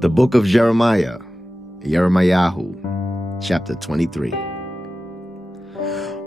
The book of Jeremiah, Jeremiah, chapter 23.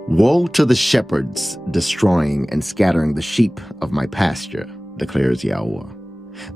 Woe to the shepherds destroying and scattering the sheep of my pasture, declares Yahweh.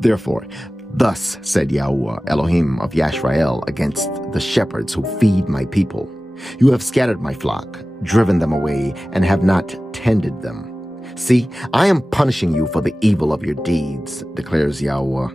Therefore, thus said Yahweh, Elohim of Yashrael, against the shepherds who feed my people. You have scattered my flock, driven them away, and have not tended them. See, I am punishing you for the evil of your deeds, declares Yahweh.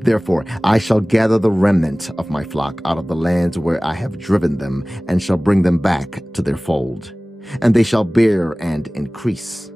Therefore, I shall gather the remnant of my flock out of the lands where I have driven them, and shall bring them back to their fold. And they shall bear and increase.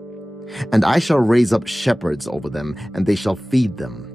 And I shall raise up shepherds over them, and they shall feed them.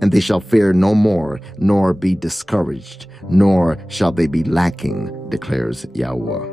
And they shall fear no more, nor be discouraged, nor shall they be lacking, declares Yahweh.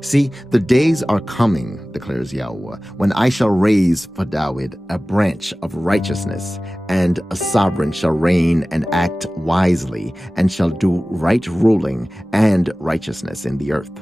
See, the days are coming, declares Yahweh, when I shall raise for David a branch of righteousness, and a sovereign shall reign and act wisely, and shall do right ruling and righteousness in the earth.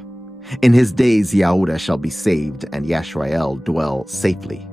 In his days Yehudah shall be saved, and Yashrael dwell safely.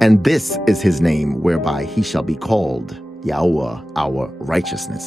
And this is his name whereby he shall be called Yahweh our righteousness.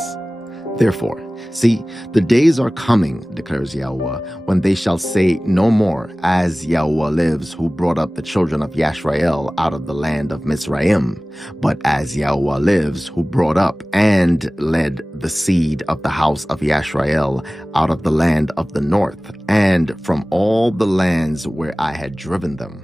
Therefore, see, the days are coming, declares Yahweh, when they shall say no more, as Yahweh lives, who brought up the children of Yashrael out of the land of Mizraim, but as Yahweh lives, who brought up and led the seed of the house of Yashrael out of the land of the north, and from all the lands where I had driven them,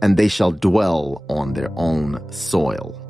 and they shall dwell on their own soil.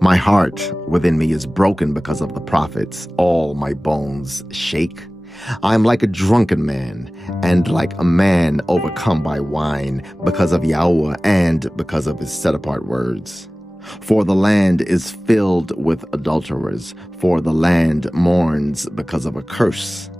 My heart within me is broken because of the prophets. All my bones shake. I am like a drunken man and like a man overcome by wine because of Yahweh and because of his set apart words. For the land is filled with adulterers, for the land mourns because of a curse.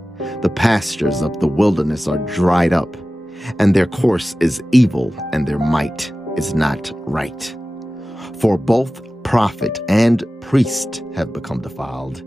The pastures of the wilderness are dried up, and their course is evil, and their might is not right. For both prophet and priest have become defiled.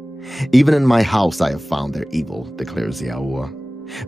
Even in my house I have found their evil, declares Yahweh.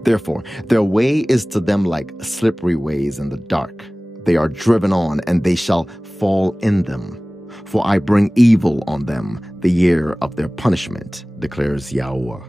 Therefore, their way is to them like slippery ways in the dark. They are driven on, and they shall fall in them. For I bring evil on them the year of their punishment, declares Yahweh.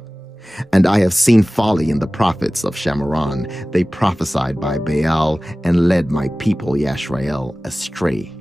And I have seen folly in the prophets of Shamaron. They prophesied by Baal and led my people Yashrael astray.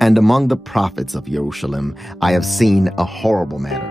And among the prophets of Jerusalem, I have seen a horrible matter,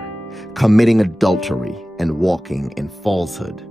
committing adultery and walking in falsehood.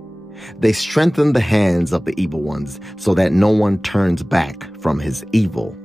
They strengthen the hands of the evil ones so that no one turns back from his evil.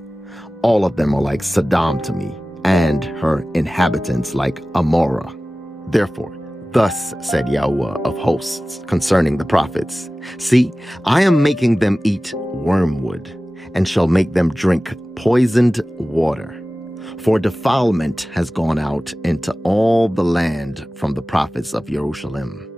All of them are like Sodom to me, and her inhabitants like Amorah. Therefore, Thus said Yahweh of hosts concerning the prophets See, I am making them eat wormwood and shall make them drink poisoned water. For defilement has gone out into all the land from the prophets of Jerusalem.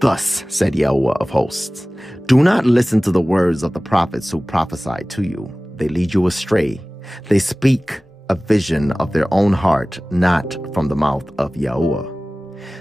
Thus said Yahweh of hosts Do not listen to the words of the prophets who prophesy to you. They lead you astray. They speak a vision of their own heart, not from the mouth of Yahweh.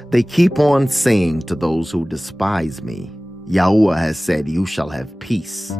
They keep on saying to those who despise me, Yahweh has said, You shall have peace.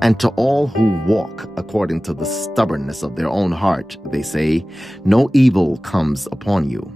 And to all who walk according to the stubbornness of their own heart, they say, No evil comes upon you.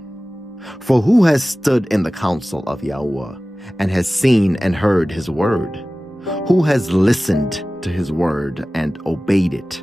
For who has stood in the counsel of Yahweh, and has seen and heard his word? Who has listened to his word and obeyed it?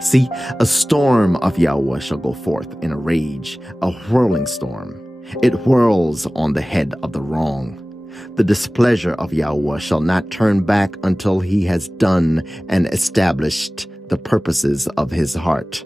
See, a storm of Yahweh shall go forth in a rage, a whirling storm. It whirls on the head of the wrong the displeasure of Yahweh shall not turn back until he has done and established the purposes of his heart.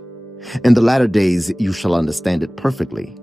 In the latter days you shall understand it perfectly.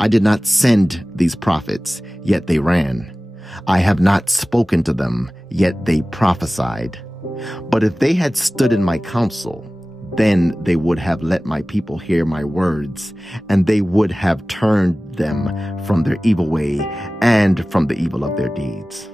I did not send these prophets, yet they ran. I have not spoken to them, yet they prophesied. But if they had stood in my counsel, then they would have let my people hear my words, and they would have turned them from their evil way and from the evil of their deeds.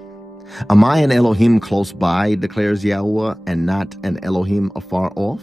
Am I an Elohim close by, declares Yahweh, and not an Elohim afar off?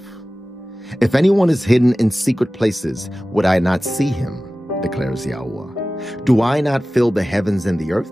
If anyone is hidden in secret places, would I not see him, declares Yahweh. Do I not fill the heavens and the earth,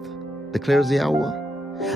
declares Yahweh?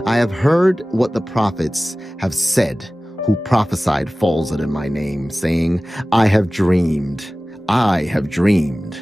I have heard what the prophets have said who prophesied falsehood in my name, saying, I have dreamed, I have dreamed.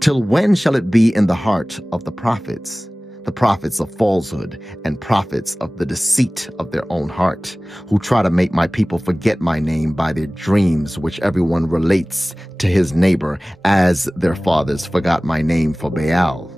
Till when shall it be in the heart of the prophets? the prophets of falsehood and prophets of the deceit of their own heart, who try to make my people forget my name by their dreams, which everyone relates to his neighbor, as their fathers forgot my name for Baal.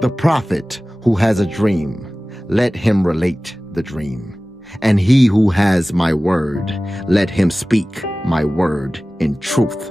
The prophet who has a dream, let him relate the dream. And he who has my word, let him speak my word in truth.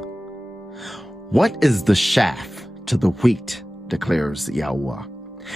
What is the chaff to the wheat, declares Yahweh?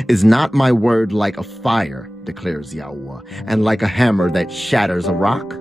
Is not my word like a fire, declares Yahweh, and like a hammer that shatters a rock?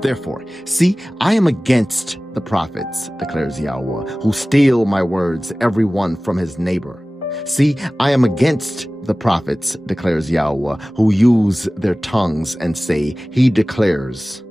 Therefore, see, I am against the prophets, declares Yahweh, who steal my words, every one from his neighbor. See, I am against the prophets, declares Yahweh, who use their tongues and say, He declares.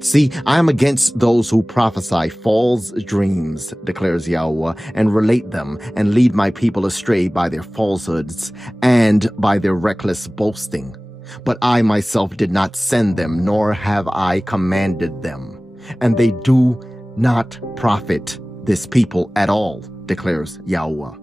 See, I am against those who prophesy false dreams, declares Yahweh, and relate them and lead my people astray by their falsehoods and by their reckless boasting. But I myself did not send them, nor have I commanded them. And they do not profit this people at all, declares Yahweh.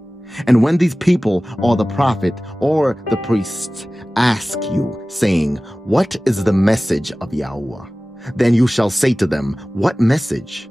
And when these people or the prophet or the priests ask you, saying, What is the message of Yahweh? Then you shall say to them, What message?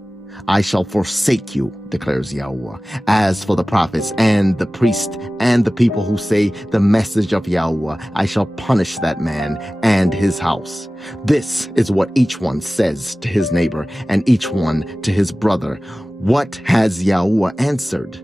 I shall forsake you, declares Yahweh. As for the prophets and the priest and the people who say the message of Yahweh, I shall punish that man and his house. This is what each one says to his neighbor and each one to his brother. What has Yahweh answered?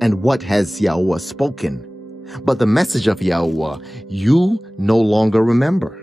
And what has Yahweh spoken? But the message of Yahweh you no longer remember.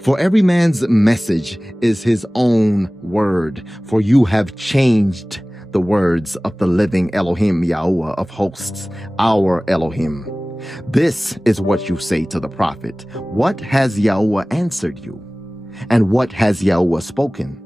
For every man's message is his own word, for you have changed the words of the living Elohim Yahweh of hosts, our Elohim. This is what you say to the prophet. What has Yahweh answered you? And what has Yahweh spoken?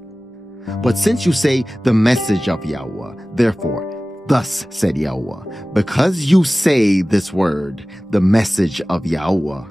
But since you say the message of Yahweh, therefore, thus said Yahweh, because you say this word, the message of Yahweh,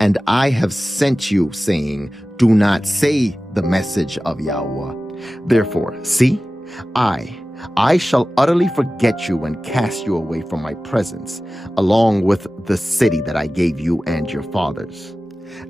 and I have sent you, saying, Do not say the message of Yahweh. Therefore, see, I, I shall utterly forget you and cast you away from my presence, along with the city that I gave you and your fathers.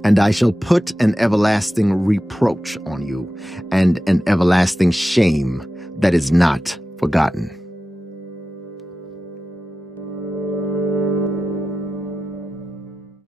And I shall put an everlasting reproach on you, and an everlasting shame that is not forgotten.